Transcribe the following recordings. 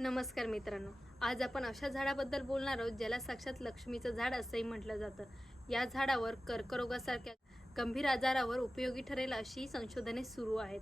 नमस्कार मित्रांनो. आज आपण अशा झाडाबद्दल बोलणार आहोत ज्याला साक्षात लक्ष्मीचं झाड असंही म्हटलं जातं. या झाडावर कर्करोगासारख्या गंभीर आजारावर उपयोगी ठरेल अशी संशोधने सुरू आहेत.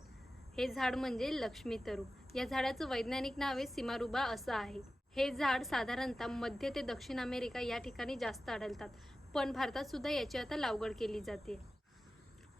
हे झाड म्हणजे लक्ष्मी तरू या झाडाचं वैज्ञानिक नाव आहे सीमारुबा असं आहे. हे झाड साधारणतः मध्य ते दक्षिण अमेरिका या ठिकाणी जास्त आढळतात पण भारतात सुद्धा याची आता लागवड केली जाते.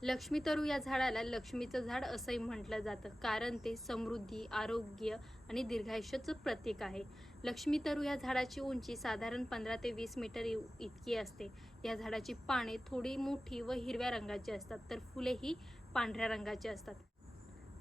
लक्ष्मीतरू या झाडाला लक्ष्मीचं झाड असंही म्हटलं जातं. कारण ते समृद्धी आरोग्य आणि दीर्घायुष्याचं प्रतीक आहे. लक्ष्मीतरू या झाडाची उंची साधारण पंधरा ते वीस मीटर इतकी असते. या झाडाची पाने थोडी मोठी व हिरव्या रंगाची असतात तर फुलेही पांढऱ्या रंगाची असतात.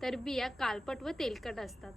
तर बिया कालपट व तेलकट असतात.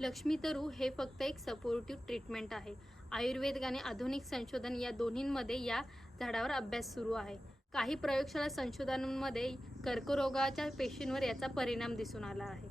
लक्ष्मी तरु हे फक्त एक सपोर्टिव्ह ट्रीटमेंट आहे. आयुर्वेद आणि आधुनिक संशोधन या दोन्हींमध्ये या झाडावर अभ्यास सुरू आहे. काही प्रयोगशाळा संशोधनांमध्ये कर्करोगाच्या पेशींवर याचा परिणाम दिसून आला आहे.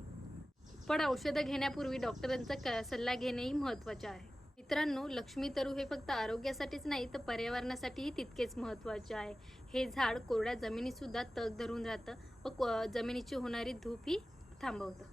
पण औषधं घेण्यापूर्वी डॉक्टरांचा क- सल्ला घेणेही महत्त्वाचे आहे. मित्रांनो लक्ष्मी तरू हे फक्त आरोग्यासाठीच नाही तर पर्यावरणासाठीही तितकेच महत्त्वाचे आहे. हे झाड कोरड्या जमिनीतसुद्धा तग धरून राहतं व को- जमिनीची होणारी धूपही थांबवतं.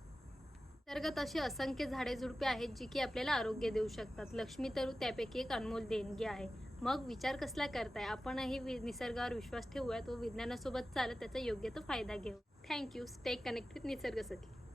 निसर्गात अशी असंख्य झाडे झुडपे आहेत जी की आपल्याला आरोग्य देऊ शकतात. लक्ष्मी तरू त्यापैकी एक अनमोल देणगी आहे. मग विचार कसला करताय? आपणही वि- निसर्गावर विश्वास ठेवूयात व विज्ञानासोबत चालत त्याचा योग्य तो फायदा घेऊ. थँक्यू स्टे कनेक्ट विथ निसर्ग सखी.